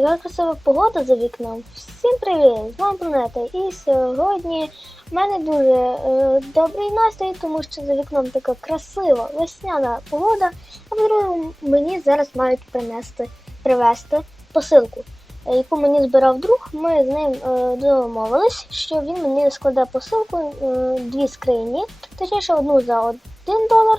Яка красива погода за вікном. Всім привіт! З вами Планета. І сьогодні в мене дуже е, добрий настрій, тому що за вікном така красива весняна погода. А по-друге, мені зараз мають принести привезти посилку, е, яку мені збирав друг. Ми з ним е, домовились, що він мені складе посилку е, дві скрині, точніше одну за один долар,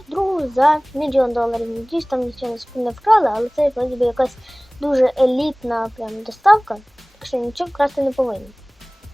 другу за мільйон доларів. Надіюсь, там нічого не- вкрали, але це якась дуже елітна прям доставка, так що нічого вкрасти не повинні.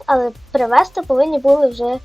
Але привезти повинні були вже,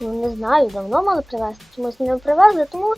ну не знаю, давно мали привезти, чомусь не привезли, тому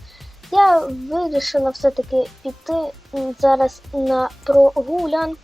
я вирішила все-таки піти зараз на прогулянку.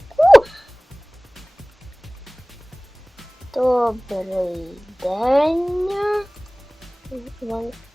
Добрий день.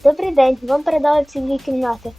Добрий день, вам передали ці дві кімнати.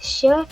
Що?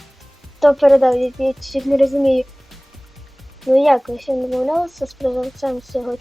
Хто передав? Я, я не розумію. Ну як, ви ще не домовлялися з продавцем сьогодні?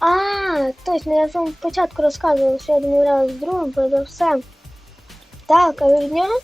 А, точно, я вам спочатку розказувала, що я домовлялася з другом продавцем. Так, а ви від нього?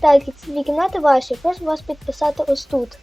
Так, і ці дві ваші, прошу вас підписати ось тут.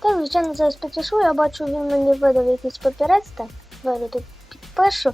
Так, звичайно, зараз підпишу, я бачу, він мені видав якийсь папірець, так, давай тут підпишу.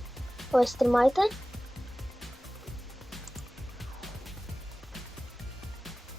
Ось тримайте.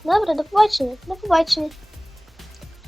Добре, до побачення, до побачення.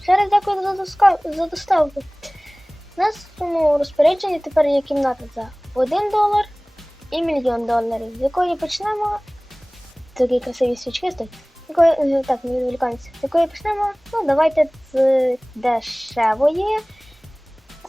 Раз дякую за, доска- за доставку. У нас цьому розпорядженні тепер є кімната за 1 долар і мільйон доларів, з якої почнемо. Такі красиві свічки стоять. Якої, е, так, не відволікаємося. З якої почнемо? Ну, давайте з дешевої.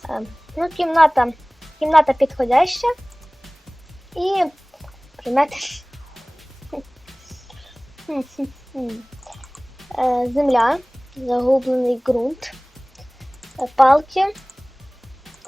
Е, Ну, кімната, кімната підходяща. І приймете. Е, Земля загублений ґрунт, е, палки,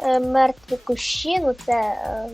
е, мертві кущі, ну це, е,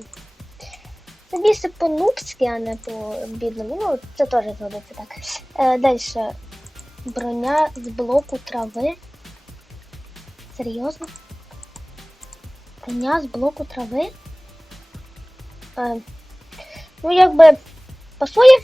це більше по-нубськи, а не по-бідному. Ну, це теж згодиться так. Далі броня з блоку трави. Серйозно? Броня з блоку трави? Ну, якби пасує.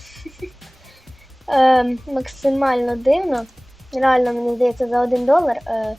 Максимально дивно. Реально, мені здається, за один долар е,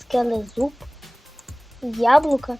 скелезуб, яблука.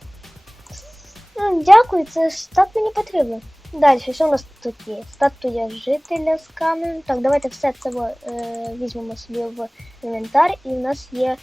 Ну, дякую, це ж так мені потрібно. Далі, що у нас тут є? Статуя жителя з каменем. Так, давайте все це е, візьмемо собі в інвентар, і в нас є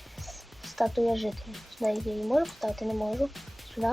статуя жителя. Сюди я її можу поставити, не можу. Сюди.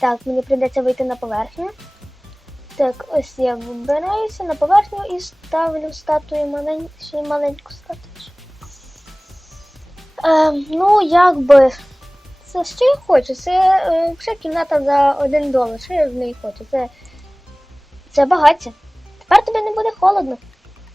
Так, мені прийдеться вийти на поверхню. Так, ось я вибираюся на поверхню і ставлю статую малень... ще маленьку статую. Ем, ну, якби. Це що я хочу? Це е, вже кімната за один долар. Що я з неї хочу? Це. Це багаття. Тепер тобі не буде холодно.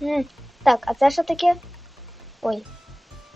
М, Так, а це що таке? Ой.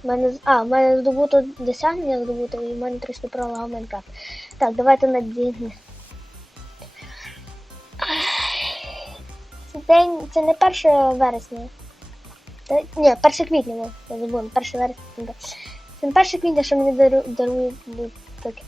Мене, а, в мене здобуто досягнення здобуто, і в мене трошки пролагав Майнкрафт. Так, давайте надігне. Це день, це не 1 вересня. Та, ні, 1 квітня, ну, я забула, 1 вересня. Це не це не 1 квітня, що мені дару, дарують ну, такі,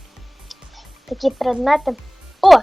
такі предмети. О!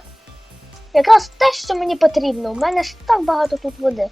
Якраз те, що мені потрібно. У мене ж так багато тут води.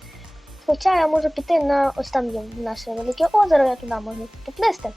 Хоча я можу піти на ось там є наше велике озеро, я туди можу поплисти.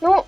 Ну,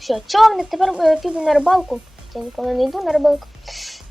що, човник, тепер е, піду на рибалку. Я ніколи не йду на рибалку.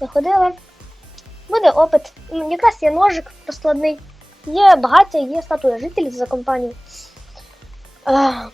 Не ходила. Буде опит. Якраз є ножик розкладний. Є багаття, є статуя жителів за компанію. А,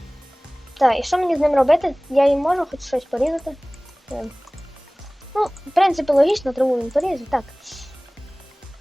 так, і що мені з ним робити? Я їм можу хоч щось порізати. Е, Ну, в принципі, логічно, траву він поріже. Так.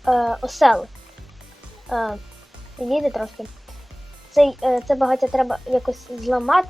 Е, осел. Е, Відійде трошки. Цей, е, це багаття треба якось зламати.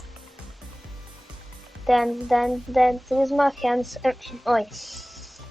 Ден, це візьма хенс. е, Ой.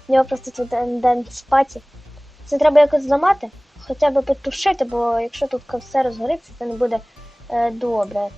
В нього просто тут ден, ден спаті. Це треба якось зламати, хоча б потушити, бо якщо тут все розгориться, це не буде е, добре.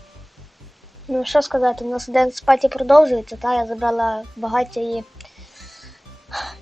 Ну, що сказати, у нас день спаті продовжується, та я забрала багаття і.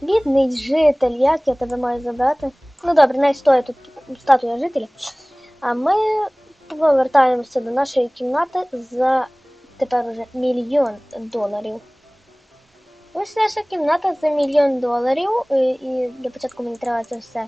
Бідний житель, як я тебе маю забрати? Ну добре, не стоїть тут статуя жителя. А ми повертаємося до нашої кімнати за тепер уже мільйон доларів. Ось наша кімната за мільйон доларів. І, і для початку мені треба це все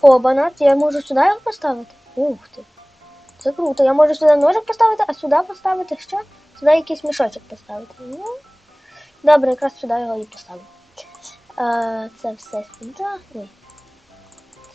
обанати. Я можу сюди його поставити? Ух ти. Це круто. Я можу сюди ножик поставити, а сюди поставити що? Сюди якийсь мішочок поставити. Ну, добре, якраз сюди його і поставлю. Е, це все сюди.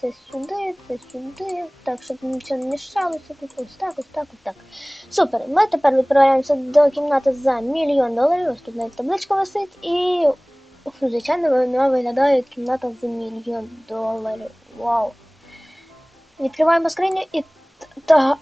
Це сюди, це сюди. Так, щоб нічого не мішалося. Тут ось так, ось так, ось так. Супер. Ми тепер відправляємося до кімнати за мільйон доларів. Ось тут навіть табличка висить. І, звичайно, вона виглядає кімната за мільйон доларів. Вау. Відкриваємо скриню і та.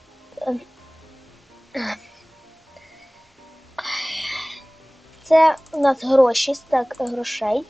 Це у нас гроші, стак грошей.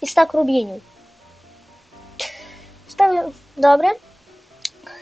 І стак рубінів. Ставлю. Добре.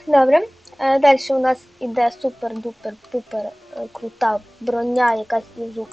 Добре. Е, Далі у нас іде супер-дупер-пупер е, крута броня, якась ізу,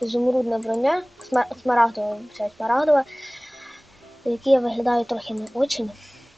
ізумрудна броня, сма- смарагдова, смарагдова, в якій я виглядаю трохи не очень.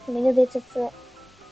Мені здається, це.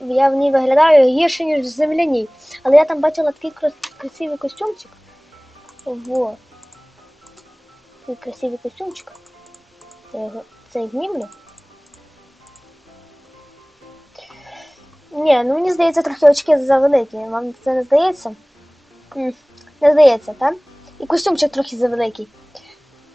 Я в ній виглядаю гірше, ніж в земляній. Але я там бачила такий крас- красивий костюмчик. Во. Такий красивий костюмчик. Це його це я знімлю. Ні, ну мені здається, трохи очки завеликі. Вам це не здається? Не здається, так? І костюмчик трохи завеликий.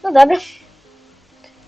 Ну добре.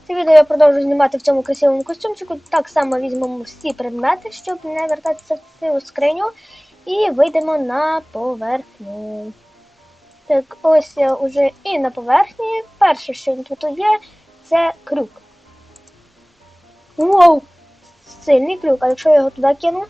Це відео я продовжу знімати в цьому красивому костюмчику. Так само візьмемо всі предмети, щоб не вертатися в цю скриню. І вийдемо на поверхню. Так, ось я вже і на поверхні. Перше, що тут є, це крюк. Вау! Сильний крюк, а якщо я його туди кину?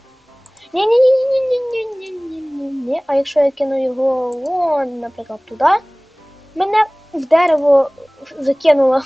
Ні ні ні ні ні ні ні ні ні А якщо я кину його, вон, наприклад, туди, мене в дерево закинуло.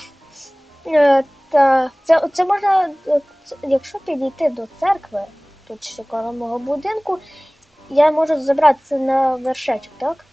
Та це, це можна, якщо підійти до церкви, тут ще коло мого будинку, я можу забратися на вершечок, так?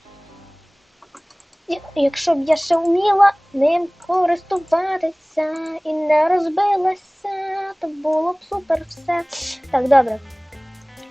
Якщо б я ще вміла ним користуватися і не розбилася, то було б супер все. Так, добре.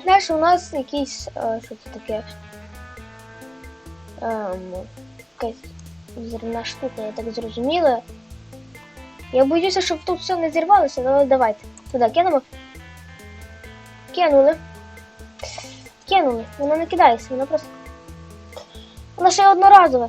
Далі у нас якийсь, е, що це таке? Ем, якась зерна штука, я так зрозуміла. Я боюся, щоб тут все не зірвалося, але давайте. Туди кинемо. Кинули. Кинули. Воно не кидається, воно просто. Воно ще одноразове.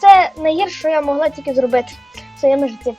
Це найгірше, що я могла тільки зробити в своєму житті.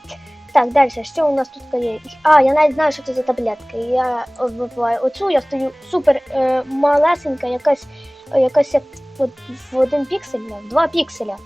Так, далі, що у нас тут є? А, я навіть знаю, що це за таблетки. Я випиваю оцю, я стою супер е, малесенька, якась, е, якась як в один піксель, в два пікселя.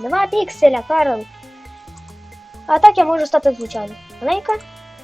Два пікселя, Карл. А так я можу стати звичайно. Маленька,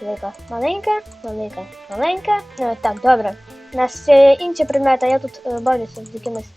велика, маленька, велика, маленька. Е, так, добре. У нас е, інші предмети, я тут е, бавлюся з якимись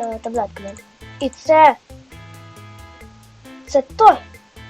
е, таблетками. І це. Це то,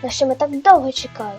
на що ми так довго чекали.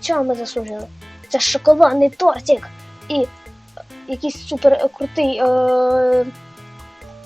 Чого ми заслужили? Це шоколадний тортик і е, якийсь супер е,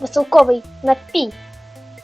веселковий напій.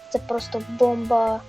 Це просто бомба.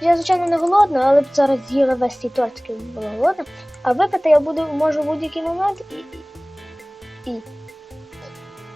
Я, звичайно, не голодна, але б зараз з'їла весь цей тортик і була голодна. А випити я буду можу в будь-який момент і. і.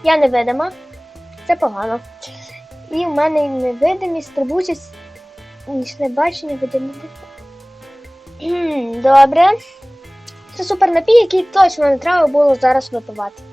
Я невидима. Це погано. І в мене невидимість, трибучість, нічне бачення, видимість. Добре. Це супер напій, який точно не треба було зараз випивати.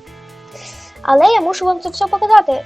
Але я мушу вам це все показати.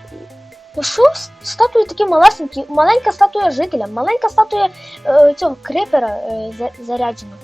Ну що статуї такі малесенькі, маленька статуя жителя, маленька статуя е, цього крипера е, за- зарядженого.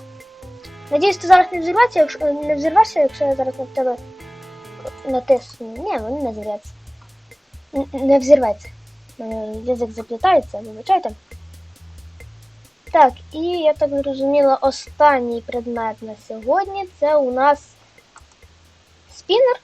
Надіюсь, ти зараз не взірветься, якщо е, не взірвешся, якщо я зараз на тебе натисну. Ні, вони не взірветься. Не взірветься. Язик заплітається, вибачайте. Так, і я так зрозуміла, останній предмет на сьогодні це у нас спінер.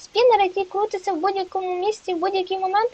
Спінер, який крутиться в будь-якому місці в будь-який момент.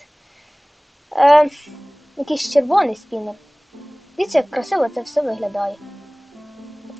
Е, якийсь червоний спінер. Дивіться, як красиво це все виглядає.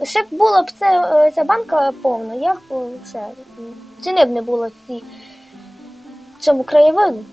Ще б була б це, е, ця банка повна, я б е, все, ціни б не було ці, цьому краєвиду.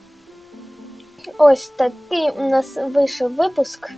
Ось такий у нас вийшов випуск.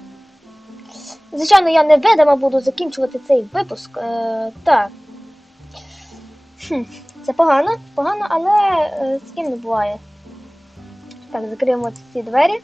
Звичайно, я не видима буду закінчувати цей випуск. Е, так. Хм, це погано, погано, але е, з ким не буває. Так, закриємо ці двері.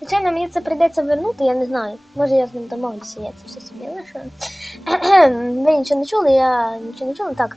Звичайно, мені це прийдеться вернути, я не знаю. Може я з ним домовлюся, я це все собі лишу. Ви нічого не чули, я нічого не чула. Так.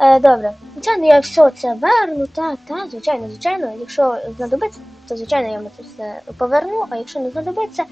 Е, добре. Звичайно, я все це верну, так, так, звичайно, звичайно. Якщо знадобиться, то звичайно я йому це все поверну, а якщо не знадобиться,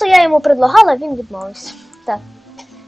ну, то я йому предлагала, він відмовився. Так.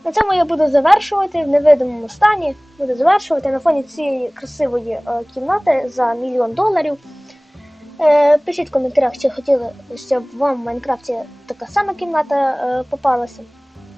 На цьому я буду завершувати в невидимому стані. Буду завершувати на фоні цієї красивої е, кімнати за мільйон доларів. Е, пишіть в коментарях, чи хотіли, щоб вам в Майнкрафті така сама кімната е, попалася.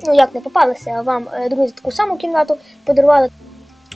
Ну, як не попалася, а вам е, друзі таку саму кімнату подарували.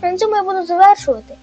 На цьому я буду завершувати.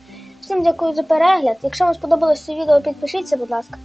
Всім дякую за перегляд. Якщо вам сподобалось це відео, підпишіться, будь ласка.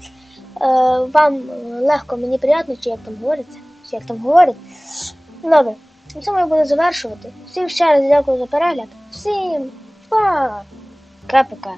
Е, вам е, легко, мені приємно, чи як там говориться, як там говорять. Добре, на цьому я буду завершувати. Всім ще раз дякую за перегляд. Всім па! Крапика.